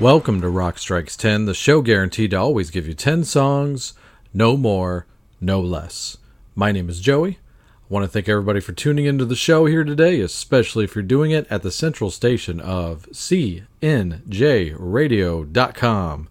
Welcome to Rock Strikes 10, the show guaranteed to always give you 10 songs, no more, no less. My name is Joey. I want to thank everybody for tuning into the show here today, especially if you're doing it at the central station of CNJRadio.com.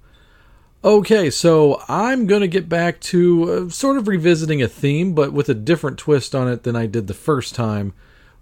Okay, so I'm going to get back to uh, sort of revisiting a theme, but with a different twist on it than I did the first time,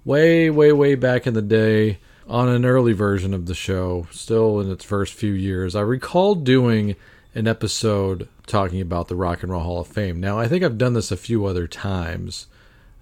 way, way, way back in the day on an early version of the show, still in its first few years, I recall doing an episode talking about the Rock and Roll Hall of Fame. Now, I think I've done this a few other times.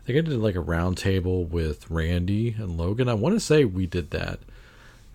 I think I did like a roundtable with Randy and Logan. I want to say we did that.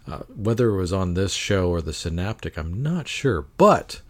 Uh, whether it was on this show or the Synaptic, I'm not sure. But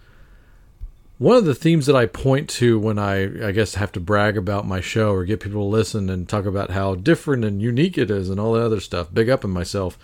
one of the themes that I point to when I, I guess, have to brag about my show or get people to listen and talk about how different and unique it is and all that other stuff, big up in myself.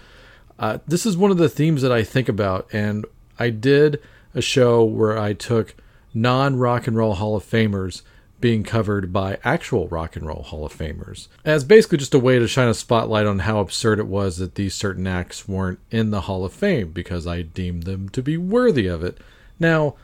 Uh, this is one of the themes that I think about, and I did a show where I took non rock and roll Hall of Famers being covered by actual rock and roll Hall of Famers as basically just a way to shine a spotlight on how absurd it was that these certain acts weren't in the Hall of Fame because I deemed them to be worthy of it. Now,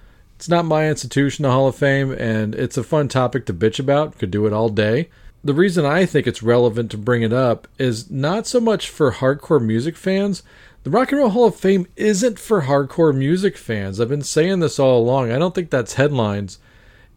it's not my institution, the Hall of Fame, and it's a fun topic to bitch about. Could do it all day. The reason I think it's relevant to bring it up is not so much for hardcore music fans. The Rock and Roll Hall of Fame isn't for hardcore music fans. I've been saying this all along. I don't think that's headlines.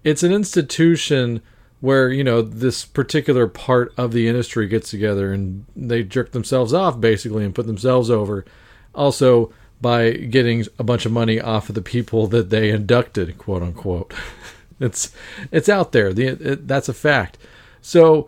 It's an institution where, you know, this particular part of the industry gets together and they jerk themselves off basically and put themselves over. Also, by getting a bunch of money off of the people that they inducted, quote unquote. it's it's out there. The, it, that's a fact. So,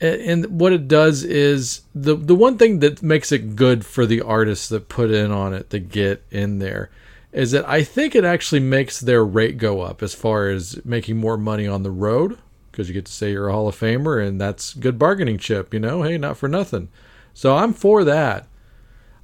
and what it does is the the one thing that makes it good for the artists that put in on it to get in there is that I think it actually makes their rate go up as far as making more money on the road because you get to say you're a Hall of Famer and that's good bargaining chip, you know. Hey, not for nothing. So I'm for that.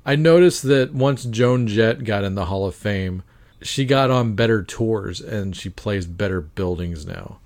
I noticed that once Joan Jett got in the Hall of Fame, she got on better tours and she plays better buildings now.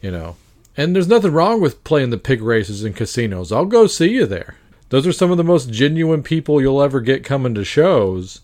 You know. And there's nothing wrong with playing the pig races in casinos. I'll go see you there. Those are some of the most genuine people you'll ever get coming to shows.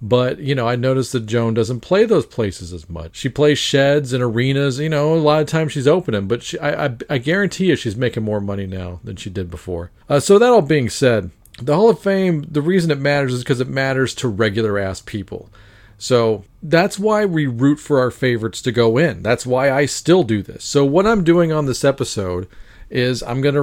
But, you know, I noticed that Joan doesn't play those places as much. She plays sheds and arenas. You know, a lot of times she's opening, but she, I, I, I guarantee you she's making more money now than she did before. Uh, so, that all being said, the Hall of Fame, the reason it matters is because it matters to regular ass people. So that's why we root for our favorites to go in. That's why I still do this. So, what I'm doing on this episode is I'm going to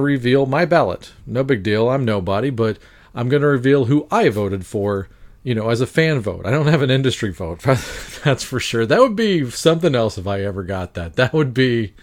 reveal my ballot. No big deal. I'm nobody, but I'm going to reveal who I voted for, you know, as a fan vote. I don't have an industry vote. That's for sure. That would be something else if I ever got that. That would be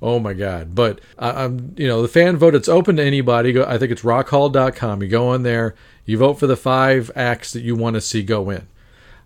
Oh my God. But I'm, you know, the fan vote, it's open to anybody. Go, I think it's rockhall.com. You go on there, you vote for the five acts that you want to see go in.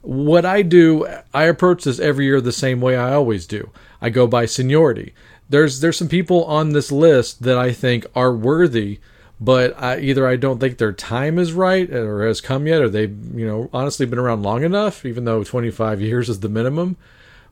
What I do, I approach this every year the same way I always do. I go by seniority. There's there's some people on this list that I think are worthy, but I, either I don't think their time is right or has come yet, or they've you know honestly been around long enough, even though 25 years is the minimum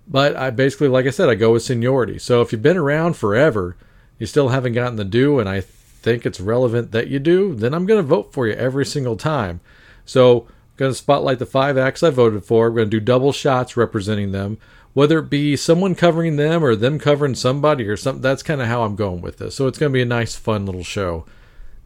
but I basically, like I said, I go with seniority. So if you've been around forever, you still haven't gotten the due, and I think it's relevant that you do, then I'm going to vote for you every single time. So I'm going to spotlight the five acts I voted for. We're going to do double shots representing them, whether it be someone covering them or them covering somebody or something. That's kind of how I'm going with this. So it's going to be a nice, fun little show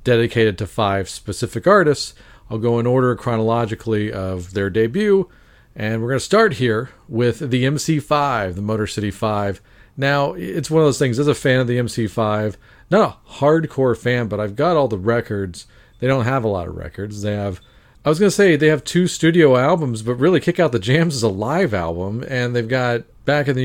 dedicated to five specific artists. I'll go in order chronologically of their debut And we're going to start here with the MC5, the Motor City 5. Now, it's one of those things, as a fan of the MC5, not a hardcore fan, but I've got all the records. They don't have a lot of records. They have, I was going to say, they have two studio albums, but really Kick Out the Jams is a live album, and they've got Back in the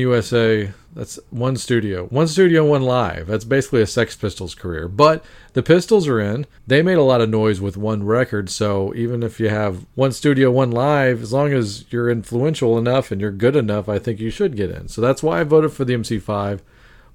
USA, that's one studio. One studio, one live. That's basically a Sex Pistols career. But the Pistols are in. They made a lot of noise with one record, so even if you have one studio, one live, as long as you're influential enough and you're good enough, I think you should get in. So that's why I voted for the MC5.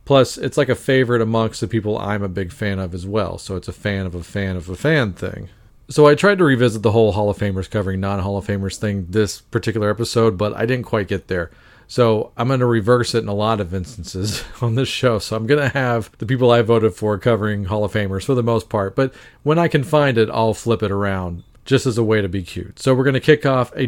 Plus, it's like a favorite amongst the people I'm a big fan of as well. So it's a fan of a fan of a fan thing. So I tried to revisit the whole Hall of Famers covering non Hall of Famers thing this particular episode, but I didn't quite get there. So I'm going to reverse it in a lot of instances on this show. So I'm going to have the people I voted for covering Hall of Famers for the most part. But when I can find it, I'll flip it around just as a way to be cute. So we're going to kick off a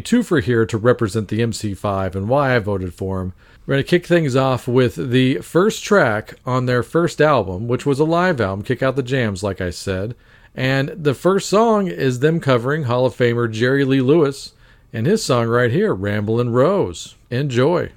twofer here to represent the MC5 and why I voted for him. We're going to kick things off with the first track on their first album, which was a live album, Kick Out the Jams, like I said. And the first song is them covering Hall of Famer Jerry Lee Lewis and his song right here, Ramblin' Rose. Enjoy.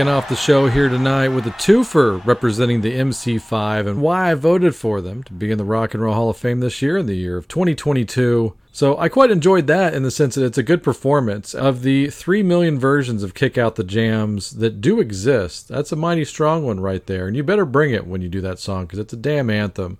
Kicking off the show here tonight with a twofer representing the MC5 and why I voted for them to be in the Rock and Roll Hall of Fame this year in the year of 2022. So I quite enjoyed that in the sense that it's a good performance. Of the 3 million versions of Kick Out the Jams that do exist, that's a mighty strong one right there. And you better bring it when you do that song because it's a damn anthem.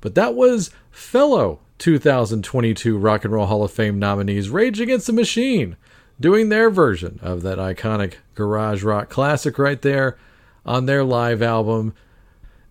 But that was fellow 2022 Rock and Roll Hall of Fame nominees Rage Against the Machine doing their version of that iconic garage rock classic right there on their live album.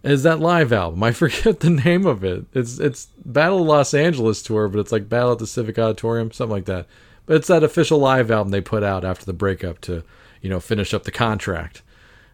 Is that live album? I forget the name of it. It's it's Battle of Los Angeles tour, but it's like Battle at the Civic Auditorium, something like that. But it's that official live album they put out after the breakup to, you know, finish up the contract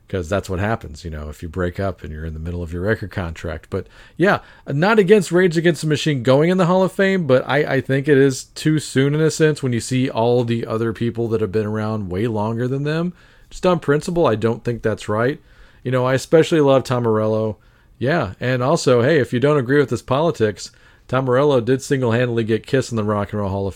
because that's what happens, you know, if you break up and you're in the middle of your record contract. But yeah, not against Rage Against the Machine going in the Hall of Fame, but I, I think it is too soon in a sense when you see all the other people that have been around way longer than them. Just on principle, I don't think that's right. You know, I especially love Tom Morello. Yeah, and also, hey, if you don't agree with his politics, Tom Morello did single handedly get Kiss in the Rock and Roll Hall of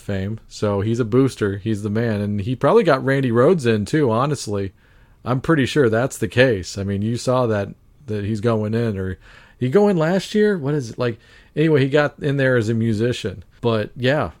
Fame. So he's a booster. He's the man. And he probably got Randy Rhoads in too, honestly. I'm pretty sure that's the case. I mean, you saw that that he's going in, or he go in last year. What is it like? Anyway, he got in there as a musician. But yeah,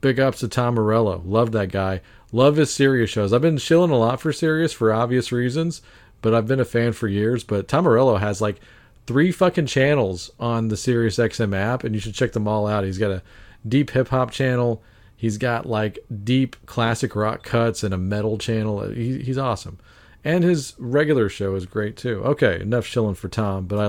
big ups to Tom Morello. Love that guy. Love his Sirius shows. I've been chilling a lot for Sirius for obvious reasons, but I've been a fan for years. But Tom Morello has like three fucking channels on the Sirius XM app, and you should check them all out. He's got a deep hip hop channel. He's got like deep classic rock cuts and a metal channel. He, he's awesome. And his regular show is great too. Okay, enough shilling for Tom, but I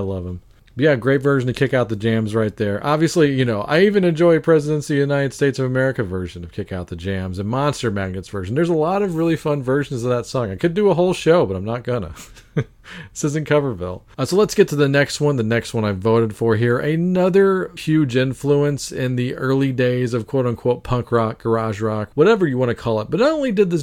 love him. But yeah, great version to kick out the jams right there. Obviously, you know, I even enjoy Presidents of the United States of America version of Kick Out the Jams and Monster Magnets version. There's a lot of really fun versions of that song. I could do a whole show, but I'm not gonna. this isn't Coverville. Uh, so let's get to the next one. The next one I voted for here. Another huge influence in the early days of quote unquote punk rock, garage rock, whatever you want to call it. But not only did this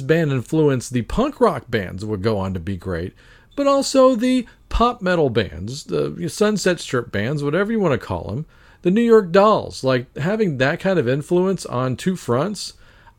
band influence the punk rock bands that would go on to be great, but also the pop metal bands, the Sunset Strip bands, whatever you want to call them, the New York Dolls. Like having that kind of influence on two fronts,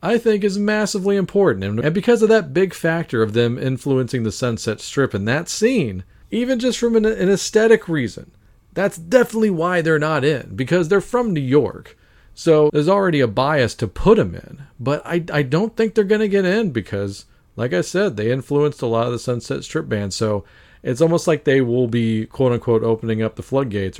I think is massively important. And because of that big factor of them influencing the Sunset Strip and that scene, even just from an, an aesthetic reason, that's definitely why they're not in, because they're from New York. So there's already a bias to put them in. But I, I don't think they're going to get in because like I said, they influenced a lot of the Sunset Strip bands. So it's almost like they will be quote unquote opening up the floodgates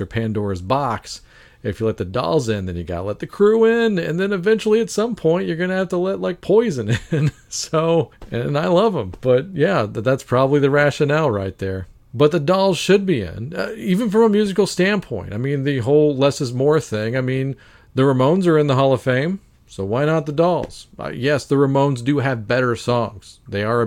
or Pandora's box. If you let the dolls in, then you gotta let the Crüe in, and then eventually at some point you're gonna have to let like poison in. so, and I love them, but yeah, that's probably the rationale right there. But the dolls should be in, uh, even from a musical standpoint. I mean, the whole less is more thing. I mean, the Ramones are in the Hall of Fame. So why not the Dolls? Uh, yes, the Ramones do have better songs. They are a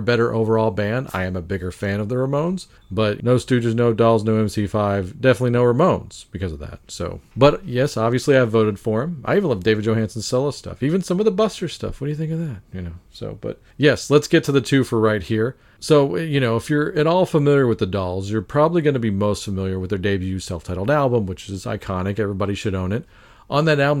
better overall band. I am a bigger fan of the Ramones, but no Stooges, no Dolls, no MC5, definitely no Ramones because of that. So, but yes, obviously I voted for him. I even love David Johansen's solo stuff, even some of the Buster stuff. What do you think of that? You know. So, but yes, let's get to the two for right here. So, you know, if you're at all familiar with the Dolls, you're probably going to be most familiar with their debut self-titled album, which is iconic. Everybody should own it. On that album,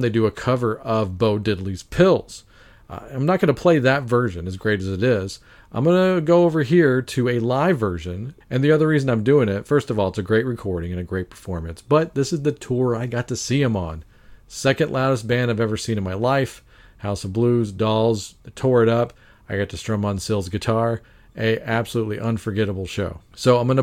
they do a cover of Bo Diddley's Pills. Uh, I'm not going to play that version, as great as it is. I'm going to go over here to a live version. And the other reason I'm doing it, first of all, it's a great recording and a great performance. But this is the tour I got to see him on. Second loudest band I've ever seen in my life. House of Blues, Dolls, tore it up. I got to strum on Syl's guitar. A absolutely unforgettable show. So I'm going to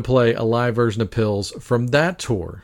play a live version of Pills from that tour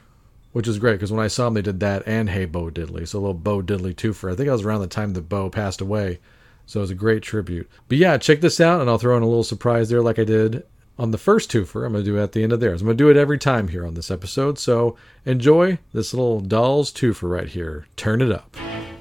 which is great because when I saw him, they did that and Hey Bo Diddley. So a little Bo Diddley twofer. I think I was around the time that Bo passed away. So it was a great tribute. But yeah, check this out, and I'll throw in a little surprise there, like I did on the first twofer. I'm going to do it at the end of theirs. I'm going to do it every time here on this episode. So enjoy this little Dolls twofer right here. Turn it up.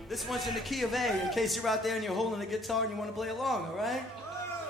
This one's in the key of A, in case you're out there and you're holding a guitar and you want to play along, all right?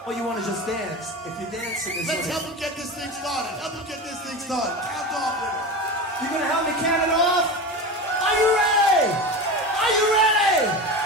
Or you want to just dance. If you dance in this Let's help him get this thing started. Help him get this thing started. Count off with it. You gonna help me count it off? Are you ready? Are you ready?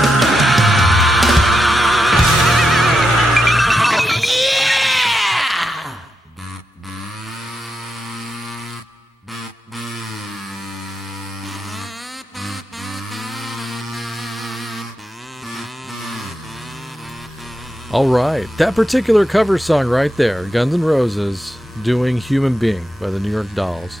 All right, that particular cover song right there, Guns N' Roses doing Human Being by the New York Dolls.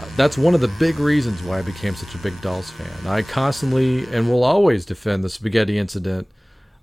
Uh, that's one of the big reasons why I became such a big Dolls fan. I constantly and will always defend the Spaghetti Incident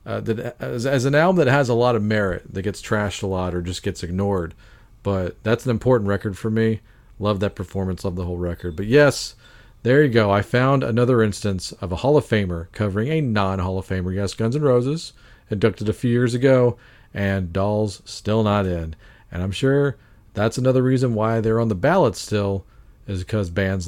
uh, that as, as an album that has a lot of merit, that gets trashed a lot or just gets ignored. But that's an important record for me. Love that performance, love the whole record. But yes, there you go. I found another instance of a Hall of Famer covering a non Hall of Famer. Yes, Guns N' Roses inducted a few years ago, and Dolls still not in. And I'm sure that's another reason why they're on the ballot still, is because bands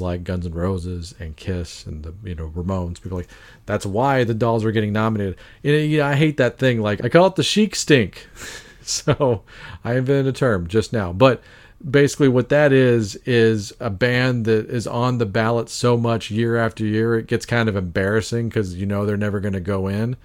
like Guns N' Roses and Kiss and the you know Ramones, people like that's why the Dolls are getting nominated. You know, I hate that thing. Like I call it the chic stink. so I invented a term just now, but basically what that is is a band that is on the ballot so much year after year it gets kind of embarrassing because you know they're never going to go in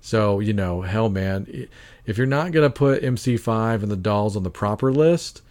so, you know, hell, man, if you're not going to put MC5 and the dolls on the proper list,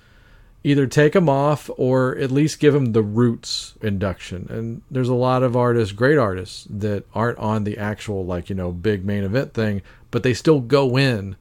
either take them off or at least give them the roots induction. And there's a lot of artists, great artists, that aren't on the actual, like, you know, big main event thing, but they still go in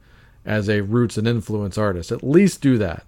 as a roots and influence artist. At least do that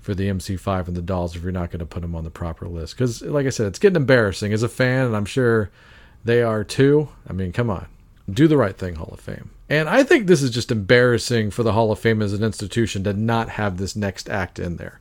for the MC5 and the dolls if you're not going to put them on the proper list. Because, like I said, it's getting embarrassing as a fan, and I'm sure they are too. I mean, come on do the right thing Hall of Fame. And I think this is just embarrassing for the Hall of Fame as an institution to not have this next act in there.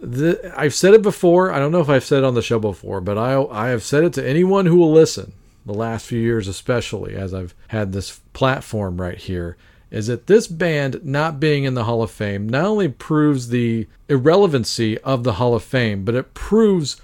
The, I've said it before. I don't know if I've said it on the show before, but I I have said it to anyone who will listen. The last few years, especially as I've had this platform right here, is that this band not being in the Hall of Fame not only proves the irrelevancy of the Hall of Fame, but it proves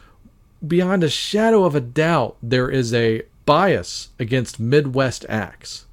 beyond a shadow of a doubt there is a bias against Midwest acts.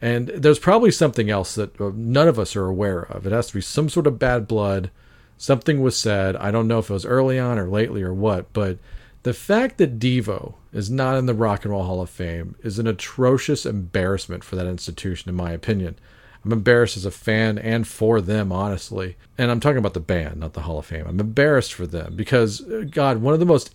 And there's probably something else that uh, none of us are aware of. It has to be some sort of bad blood. Something was said. I don't know if it was early on or lately or what, but the fact that Devo is not in the Rock and Roll Hall of Fame is an atrocious embarrassment for that institution, in my opinion. I'm embarrassed as a fan and for them, honestly. And I'm talking about the band, not the Hall of Fame. I'm embarrassed for them because, God, one of the most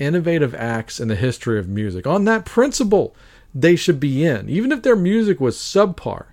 innovative acts in the history of music. On that principle, they should be in, even if their music was subpar.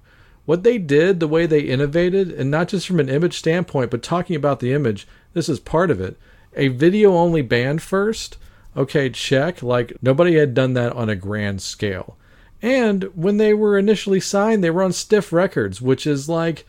What they did, the way they innovated, and not just from an image standpoint, but talking about the image, this is part of it. A video only band first, okay, check. Like, nobody had done that on a grand scale. And when they were initially signed, they were on Stiff Records, which is like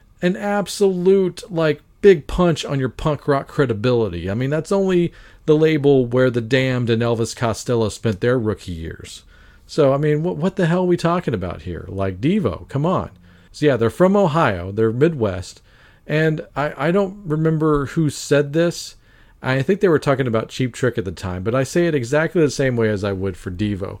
an absolute like big punch on your punk rock credibility. I mean, that's only the label where the Damned and Elvis Costello spent their rookie years. So, I mean, what what the hell are we talking about here? Like Devo, come on. So yeah, they're from Ohio, they're Midwest, and I I don't remember who said this. I think they were talking about Cheap Trick at the time, but I say it exactly the same way as I would for Devo.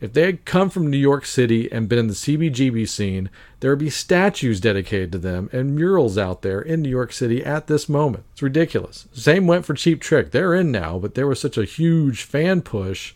If they had come from New York City and been in the CBGB scene, there would be statues dedicated to them and murals out there in New York City at this moment. It's ridiculous. Same went for Cheap Trick. They're in now, but there was such a huge fan push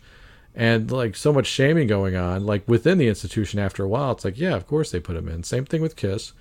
and like so much shaming going on, like within the institution after a while. It's like, yeah, of course they put them in. Same thing with Kiss.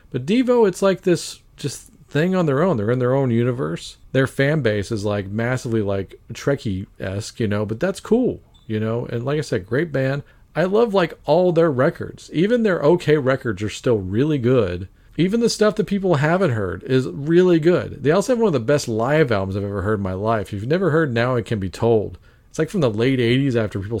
But Devo, it's like this just thing on their own. They're in their own universe. Their fan base is like massively like Trekkie esque, you know, but that's cool you know. And like I said, great band. I love like all their records. Even their okay records are still really good. Even the stuff that people haven't heard is really good. They also have one of the best live albums I've ever heard in my life. If you've never heard Now It Can Be Told, it's like from the late 80s after people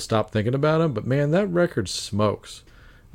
stopped thinking about them, but man, that record smokes.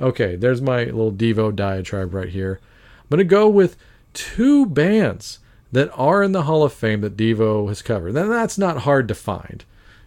Okay, there's my little Devo diatribe right here. I'm going to go with two bands that are in the Hall of Fame that Devo has covered. Then that's not hard to find.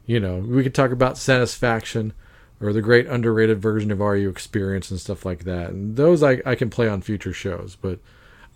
You know, we could talk about Satisfaction or the great underrated version of Are You Experience and stuff like that. And those I, I can play on future shows. But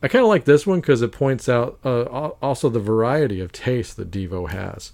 I kind of like this one because it points out uh, also the variety of taste that Devo has.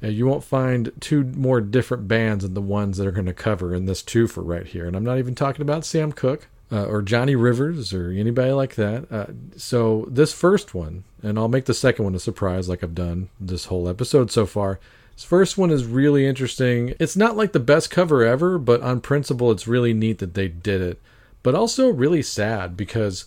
You won't find two more different bands than the ones that are going to cover in this twofer right here. And I'm not even talking about Sam Cooke uh, or Johnny Rivers or anybody like that. Uh, so this first one, and I'll make the second one a surprise like I've done this whole episode so far, this first one is really interesting. It's not like the best cover ever, but on principle, it's really neat that they did it. But also really sad because,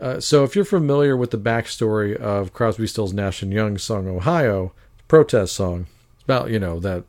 uh, so if you're familiar with the backstory of Crosby, Stills, Nash and Young's song "Ohio," protest song, it's about you know that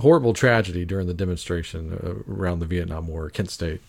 horrible tragedy during the demonstration uh, around the Vietnam War, Kent State,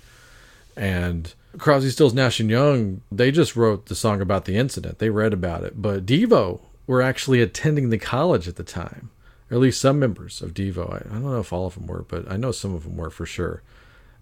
and Crosby, Stills, Nash and Young, they just wrote the song about the incident. They read about it. But Devo were actually attending the college at the time, or at least some members of Devo. I, I don't know if all of them were, but I know some of them were for sure.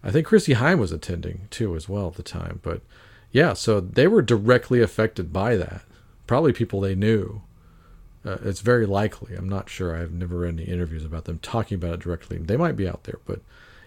I think Chrissie Hynde was attending too as well at the time. But yeah, so they were directly affected by that. Probably people they knew. Uh, it's very likely. I'm not sure. I've never read any interviews about them talking about it directly. They might be out there, but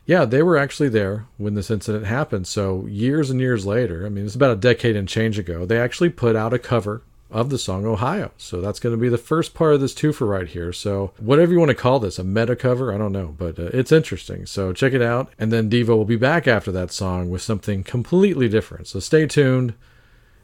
yeah, they were actually there when this incident happened. So years and years later, I mean, it's about a decade and change ago, they actually put out a cover of the song Ohio. So that's going to be the first part of this twofer right here. So whatever you want to call this, a meta cover, I don't know, but uh, it's interesting. So check it out. And then Devo will be back after that song with something completely different. So stay tuned.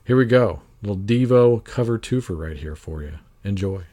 Here we go. Little Devo cover twofer right here for you. Enjoy.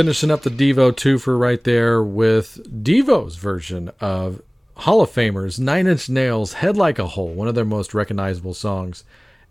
Finishing up the Devo twofer right there with Devo's version of Hall of Famers, Nine Inch Nails, Head Like a Hole, one of their most recognizable songs.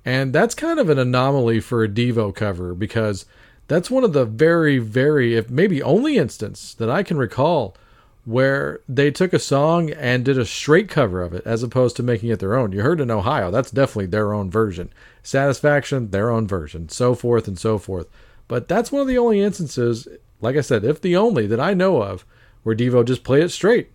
And that's kind of an anomaly for a Devo cover because that's one of the very, very, if maybe only instance that I can recall where they took a song and did a straight cover of it as opposed to making it their own. You heard in Ohio, that's definitely their own version. Satisfaction, their own version, so forth and so forth. But that's one of the only instances like I said, if the only that I know of where Devo just play it straight.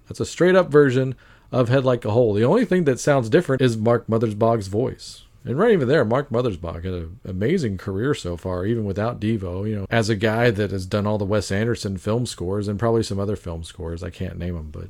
That's a straight up version of Head Like a Hole. The only thing that sounds different is Mark Mothersbaugh's voice. And right even there, Mark Mothersbaugh had an amazing career so far, even without Devo. You know, as a guy that has done all the Wes Anderson film scores and probably some other film scores, I can't name them, but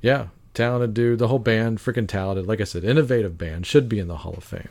yeah, talented dude. The whole band, freaking talented. Like I said, innovative band should be in the Hall of Fame.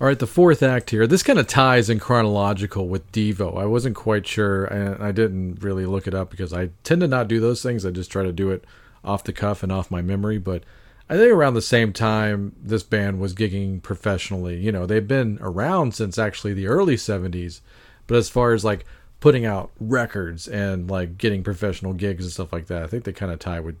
All right, the fourth act here. This kind of ties in chronological with Devo. I wasn't quite sure, and I didn't really look it up because I tend to not do those things. I just try to do it off the cuff and off my memory. But I think around the same time this band was gigging professionally. You know, they've been around since actually the early 70s. But as far as like putting out records and like getting professional gigs and stuff like that, I think they kind of tie with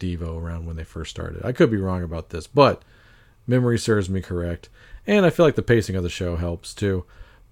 Devo around when they first started. I could be wrong about this, but memory serves me correct and I feel like the pacing of the show helps too.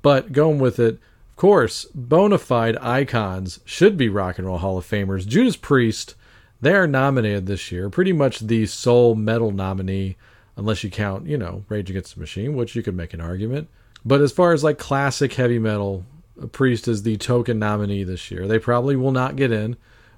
But going with it, of course, bona fide icons should be Rock and Roll Hall of Famers. Judas Priest, they are nominated this year, pretty much the sole metal nominee, unless you count, you know, Rage Against the Machine, which you could make an argument. But as far as like classic heavy metal, Priest is the token nominee this year. They probably will not get in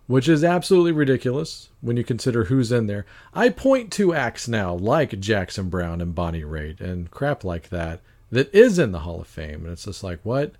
which is absolutely ridiculous when you consider who's in there. I point to acts now like Jackson Browne and Bonnie Raitt and crap like that that is in the Hall of Fame, and it's just like what.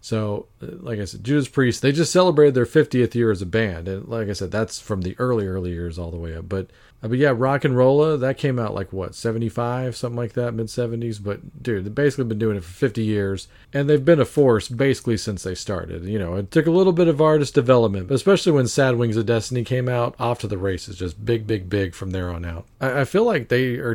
So, uh, like I said, Judas Priest, they just celebrated their 50th year as a band. And like I said, that's from the early, early years all the way up. But Uh, but yeah, Rock and Rolla that came out like what seventy five, something like that, mid seventies. But dude, they've basically been doing it for fifty years, and they've been a force basically since they started. You know, it took a little bit of artist development, especially when Sad Wings of Destiny came out, off to the races, just big, big, big from there on out. I, I feel like they are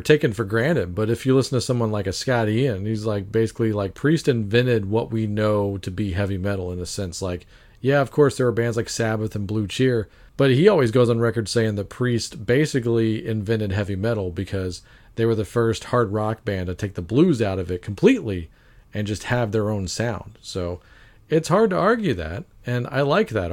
taken for granted, but if you listen to someone like a Scott Ian, he's like basically like Priest invented what we know to be heavy metal in a sense. Like, yeah, of course there are bands like Sabbath and Blue Cheer but he always goes on record saying the Priest basically invented heavy metal because they were the first hard rock band to take the blues out of it completely and just have their own sound. So it's hard to argue that, and I like that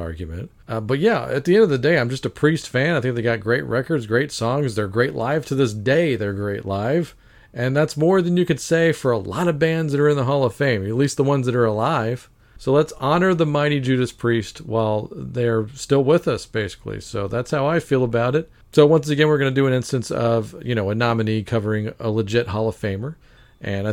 argument. Uh, but yeah, at the end of the day, I'm just a Priest fan. I think they got great records, great songs. They're great live to this day. They're great live. And that's more than you could say for a lot of bands that are in the Hall of Fame, at least the ones that are alive. So let's honor the mighty Judas Priest while they're still with us, basically. So that's how I feel about it. So once again, we're going to do an instance of, you know, a nominee covering a legit Hall of Famer. And I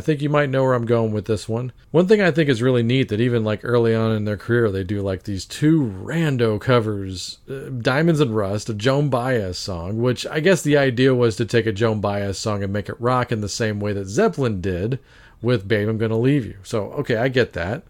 think you might know where I'm going with this one. One thing I think is really neat that even like early on in their career, they do like these two rando covers, uh, Diamonds and Rust, a Joan Baez song, which I guess the idea was to take a Joan Baez song and make it rock in the same way that Zeppelin did with Babe, I'm Gonna Leave You. So, okay, I get that.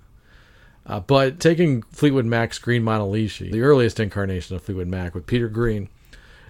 Uh, but taking Fleetwood Mac's Green Manalishi, the earliest incarnation of Fleetwood Mac with Peter Green,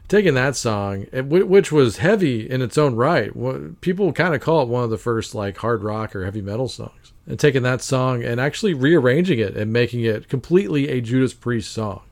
taking that song, which was heavy in its own right, people kind of call it one of the first like hard rock or heavy metal songs, and taking that song and actually rearranging it and making it completely a Judas Priest song.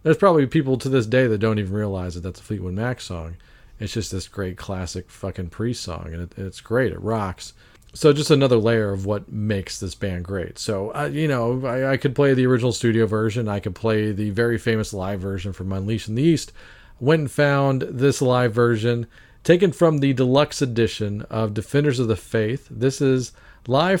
There's probably people to this day that don't even realize that that's a Fleetwood Mac song. It's just this great classic fucking Priest song, and it, it's great. It rocks so just another layer of what makes this band great. So uh, you know, I, I, could play the original studio version. I could play the very famous live version from Unleashed in the East. Went and found this live version taken from the deluxe edition of Defenders of the Faith. This is live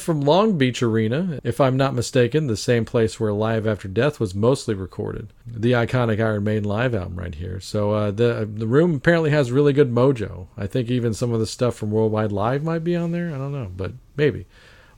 from Long Beach Arena, if I'm not mistaken, the same place where Live After Death was mostly recorded. The iconic Iron Maiden live album right here. So uh, the the room apparently has really good mojo. I think even some of the stuff from Worldwide Live might be on there. I don't know, but maybe.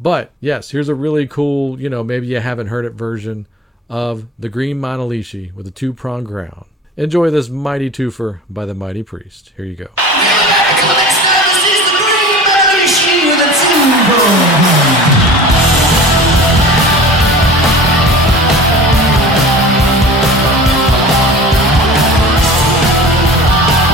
But yes, here's a really cool, you know, maybe you haven't heard it version of the Green Manalishi with a two prong crown. Enjoy this mighty twofer by the Mighty Priest. Here you go.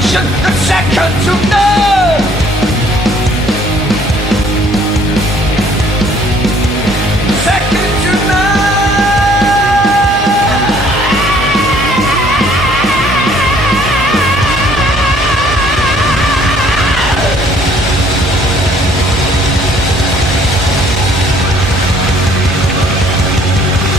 That's second to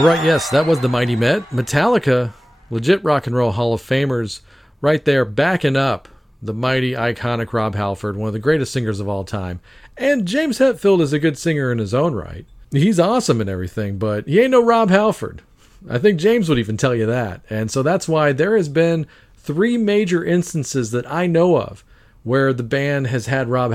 All right, yes, that was the Mighty Met. Metallica, legit rock and roll Hall of Famers, right there backing up the mighty, iconic Rob Halford, one of the greatest singers of all time. And James Hetfield is a good singer in his own right. He's awesome and everything, but he ain't no Rob Halford. I think James would even tell you that. And so that's why there has been three major instances that I know of where the band has had Rob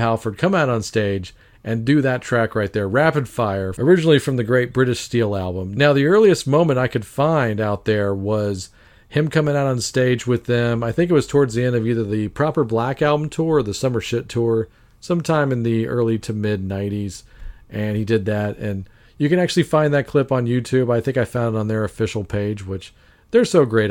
Halford come out on stage and do that track right there, Rapid Fire, originally from the great British Steel album. Now, the earliest moment I could find out there was him coming out on stage with them. I think it was towards the end of either the Proper Black album tour or the Summer Shit tour, sometime in the early to mid 90s. And he did that. And you can actually find that clip on YouTube. I think I found it on their official page, which they're so great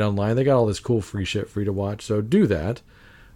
online. They got all this cool free shit for you to watch. So do that.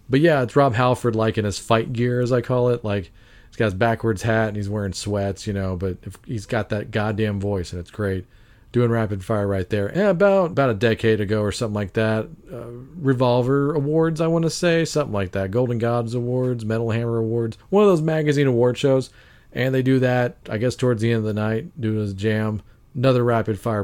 But yeah, it's Rob Halford like in his fight gear, as I call it. Like he's got his backwards hat and he's wearing sweats, you know. But if, he's got that goddamn voice, and it's great. Doing rapid fire right there. And about about a decade ago or something like that, uh, Revolver Awards, I want to say something like that. Golden Gods Awards, Metal Hammer Awards, one of those magazine award shows. And they do that, I guess, towards the end of the night, do his jam, another rapid fire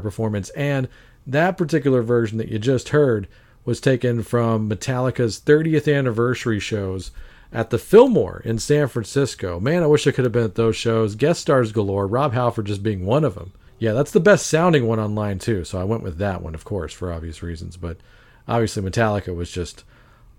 performance. And that particular version that you just heard was taken from Metallica's 30th anniversary shows at the Fillmore in San Francisco. Man, I wish I could have been at those shows. Guest stars galore, Rob Halford just being one of them. Yeah, that's the best sounding one online, too. So I went with that one, of course, for obvious reasons. But obviously, Metallica was just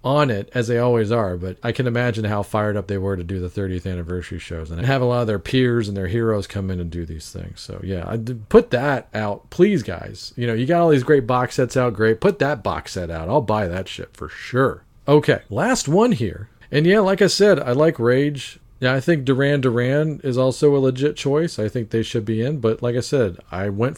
on it, as they always are. But I can imagine how fired up they were to do the 30th anniversary shows and have a lot of their peers and their heroes come in and do these things. So yeah, I put that out, please, guys. You know, you got all these great box sets out, great. Put that box set out. I'll buy that shit for sure. Okay, last one here. And yeah, like I said, I like Rage. Yeah, I think Duran Duran is also a legit choice. I think they should be in. But like I said, I went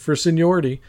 for seniority.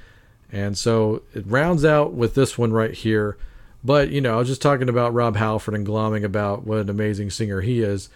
And so it rounds out with this one right here. But, you know, I was just talking about Rob Halford and glomming about what an amazing singer he is.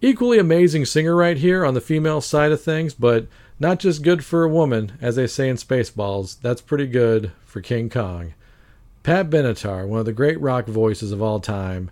Equally amazing singer right here on the female side of things, but not just good for a woman, as they say in Spaceballs. That's pretty good for King Kong. Pat Benatar, one of the great rock voices of all time.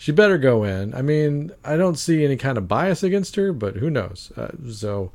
She better go in. I mean, I don't see any kind of bias against her, but who knows? Uh, so,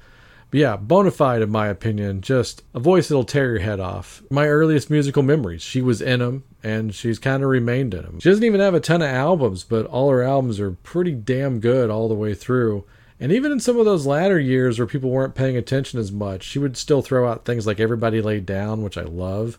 but yeah, bona fide, in my opinion. Just a voice that'll tear your head off. My earliest musical memories. She was in them, and she's kind of remained in them. She doesn't even have a ton of albums, but all her albums are pretty damn good all the way through. And even in some of those latter years where people weren't paying attention as much, she would still throw out things like Everybody Laid Down, which I love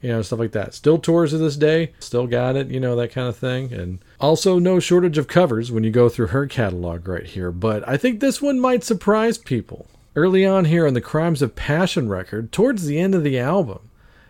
you know, stuff like that. Still tours to this day, still got it, you know, that kind of thing. And also, no shortage of covers when you go through her catalog right here, but I think this one might surprise people. Early on here on the Crimes of Passion record, towards the end of the album,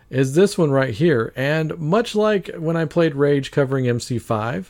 is this one right here, and much like when I played Rage covering MC5,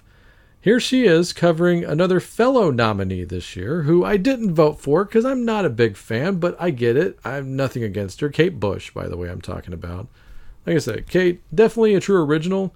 here she is covering another fellow nominee this year who I didn't vote for because I'm not a big fan, but I get it. I'm nothing against her. Kate Bush, by the way, I'm talking about. Like I said, Kate, definitely a true original,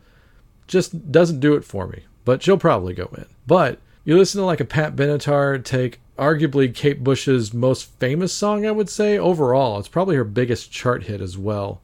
just doesn't do it for me but she'll probably go in. But you listen to like a Pat Benatar take arguably Kate Bush's most famous song, I would say, overall. It's probably her biggest chart hit as well.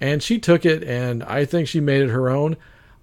And she took it and I think she made it her own.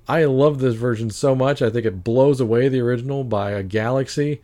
I love this version so much. I think it blows away the original by a galaxy.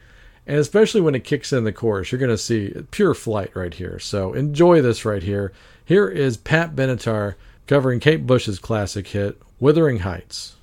And especially when it kicks in the chorus, you're going to see pure flight right here. So enjoy this right here. Here is Pat Benatar covering Kate Bush's classic hit, Wuthering Heights.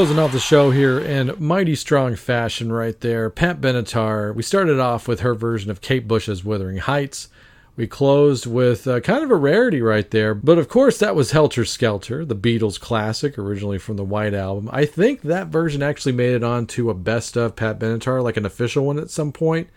closing off the show here in mighty strong fashion, right there. Pat Benatar. We started off with her version of Kate Bush's Wuthering Heights. We closed with uh, kind of a rarity right there, but of course that was Helter Skelter, the Beatles classic, originally from the White Album. I think that version actually made it onto a best of Pat Benatar, like an official one at some point.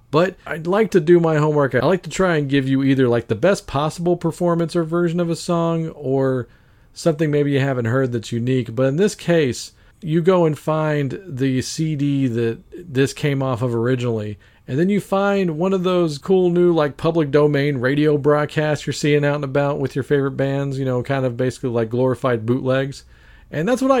But I'd like to do my homework. I like to try and give you either like the best possible performance or version of a song, or something maybe you haven't heard that's unique. But in this case, you go and find the CD that this came off of originally, and then you find one of those cool new like public domain radio broadcasts you're seeing out and about with your favorite bands, you know, kind of basically like glorified bootlegs. And that's what I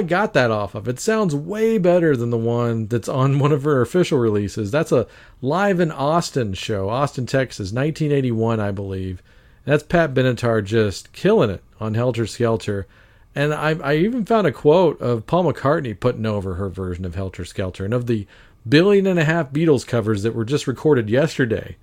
got that off of. It sounds way better than the one that's on one of her official releases. That's a live in Austin show, Austin, Texas, 1981, I believe. That's Pat Benatar just killing it on Helter Skelter. And I, I even found a quote of Paul McCartney putting over her version of Helter Skelter and of the billion and a half Beatles covers that were just recorded yesterday.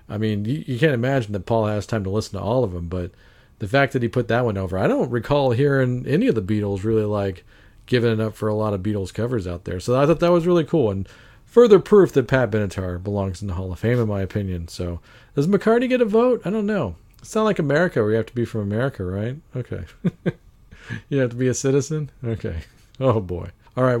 I mean, you, you can't imagine that Paul has time to listen to all of them, but the fact that he put that one over, I don't recall hearing any of the Beatles really like giving it up for a lot of Beatles covers out there. So I thought that was really cool and further proof that Pat Benatar belongs in the Hall of Fame, in my opinion. So does McCartney get a vote? I don't know. It's not like America where you have to be from America, right? Okay. you have to be a citizen? Okay. Oh boy. All right.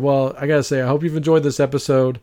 Well, I got to say, I hope you've enjoyed this episode.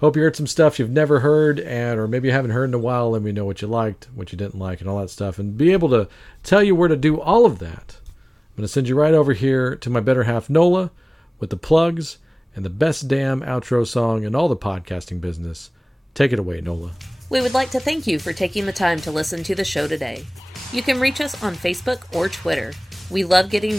Hope you heard some stuff you've never heard, and or maybe you haven't heard in a while. Let me know what you liked, what you didn't like, and all that stuff, and be able to tell you where to do all of that. I'm going to send you right over here to my better half Nola with the plugs and the best damn outro song in all the podcasting business. Take it away, Nola. We would like to thank you for taking the time to listen to the show today. You can reach us on Facebook or Twitter. We love getting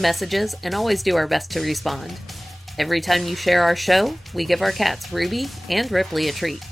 messages and always do our best to respond. Every time you share our show, we give our cats Ruby and Ripley a treat.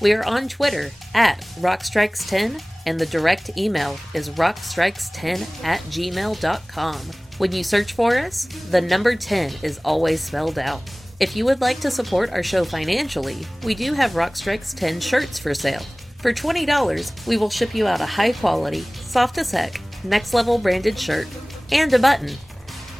We are on Twitter at Rockstrikes10, and the direct email is rockstrikes10 at gmail.com. When you search for us, the number 10 is always spelled out. If you would like to support our show financially, we do have Rockstrikes 10 shirts for sale. For $20, we will ship you out a high quality, soft as heck, next level branded shirt and a button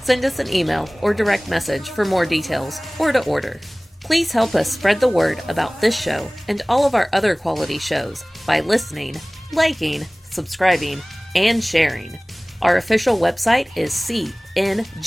Send us an email or direct message for more details or to order. Please help us spread the word about this show and all of our other quality shows by listening, liking, subscribing, and sharing. Our official website is cnjradio.com.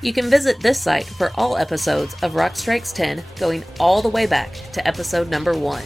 You can visit this site for all episodes of Rock Strikes 10 going all the way back to episode number 1.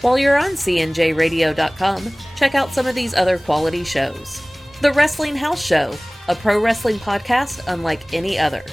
While you're on cnjradio.com, check out some of these other quality shows. The Wrestling House Show a pro wrestling podcast unlike any other.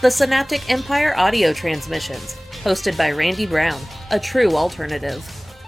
The Synaptic Empire audio transmissions, hosted by Randy Brown, a true alternative.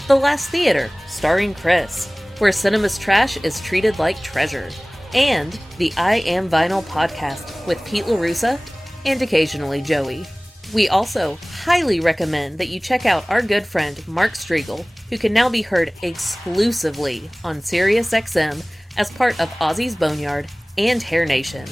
The Last Theater, starring Chris, where cinema's trash is treated like treasure. And the I Am Vinyl podcast with Pete LaRussa and occasionally Joey. We also highly recommend that you check out our good friend Mark Strigl, who can now be heard exclusively on SiriusXM as part of Ozzy's Boneyard and Hair Nation.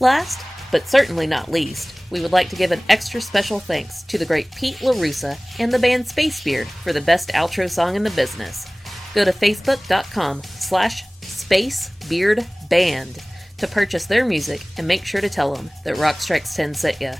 Last, but certainly not least, we would like to give an extra special thanks to the great Pete LaRussa and the band Spacebeard for the best outro song in the business. Go to facebook.com slash spacebeardband to purchase their music and make sure to tell them that Rock Strikes 10 sent ya.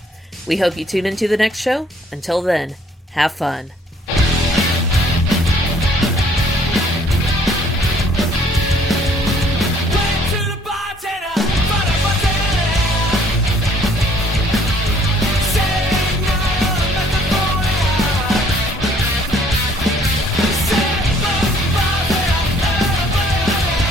We hope you tune into the next show. Until then, have fun.